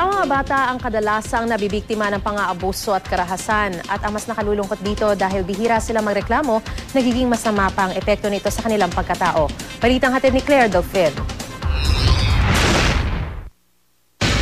Ang mga bata ang kadalasang nabibiktima ng pang-aabuso at karahasan at ang mas nakalulungkot dito dahil bihira sila magreklamo, nagiging masama pa ang epekto nito sa kanilang pagkatao. Balitang hatid ni Claire Dolphin.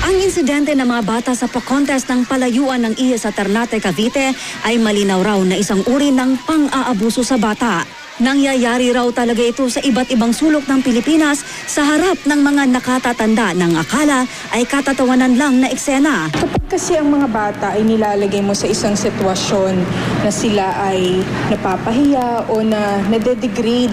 Ang insidente ng mga bata sa pa-contest ng palayuan ng IE sa Ternate, Cavite ay malinaw raw na isang uri ng pang-aabuso sa bata. Nangyayari raw talaga ito sa iba't ibang sulok ng Pilipinas sa harap ng mga nakatatanda ng akala ay katatawanan lang na eksena. Kapag kasi ang mga bata ay nilalagay mo sa isang sitwasyon na sila ay napapahiya o na nade-degrade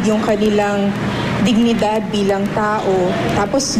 yung kanilang dignidad bilang tao. Tapos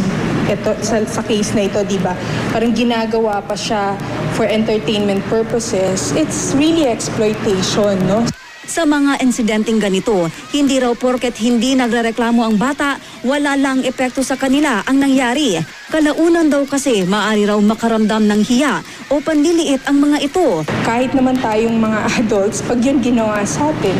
ito sa, sa case na ito, 'di ba? Parang ginagawa pa siya for entertainment purposes. It's really exploitation, no? Sa mga insidenteng ganito, hindi raw porket hindi nagrereklamo ang bata, wala lang epekto sa kanila ang nangyari. Kalaunan daw kasi maaari raw makaramdam ng hiya o panliliit ang mga ito. Kahit naman tayong mga adults, pag yun ginawa sa atin,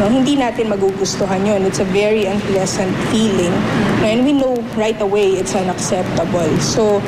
no, hindi natin magugustuhan yun. It's a very unpleasant feeling. No, and we know right away it's unacceptable. So,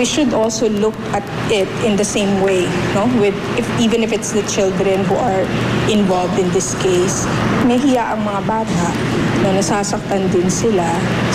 we should also look at it in the same way, no? With if even if it's the children who are involved in this case, may hiya ang mga bata, no, nasasaktan din sila.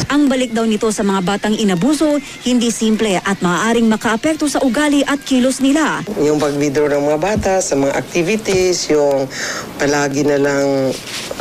Ang balik daw nito sa mga batang inabuso, hindi simple at maaaring makaapekto sa ugali at kilos nila. Yung pag-withdraw ng mga bata sa mga activities, yung palagi na lang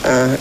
ah,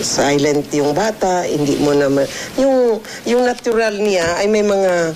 silent yung bata, hindi mo naman... Yung, yung natural niya ay may mga...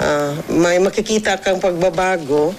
ah, may makikita kang pagbabago.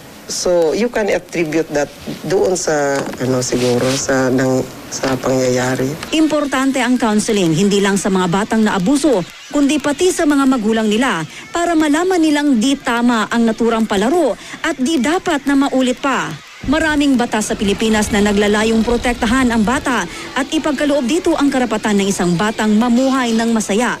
So, you can attribute that doon sa, ano siguro, sa, ng, sa pangyayari. Importante ang counseling hindi lang sa mga batang naabuso, kundi pati sa mga magulang nila para malaman nilang di tama ang naturang palaro at di dapat na maulit pa. Maraming batas sa Pilipinas na naglalayong protektahan ang bata at ipagkaloob dito ang karapatan ng isang batang mamuhay ng masaya,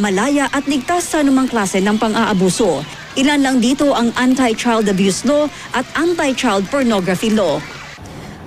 malaya at ligtas sa anumang klase ng pang-aabuso. Ilan lang dito ang Anti-Child Abuse Law at Anti-Child Pornography Law.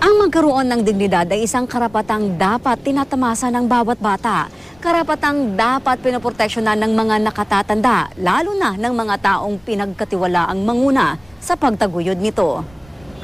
Ang magkaroon ng dignidad ay isang karapatang dapat tinatamasa ng bawat bata. Karapatang dapat pinoproteksyonan ng mga nakatatanda, lalo na ng mga taong pinagkatiwalaang manguna sa pagtaguyod nito.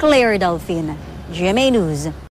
Claire Delphine, GMA News.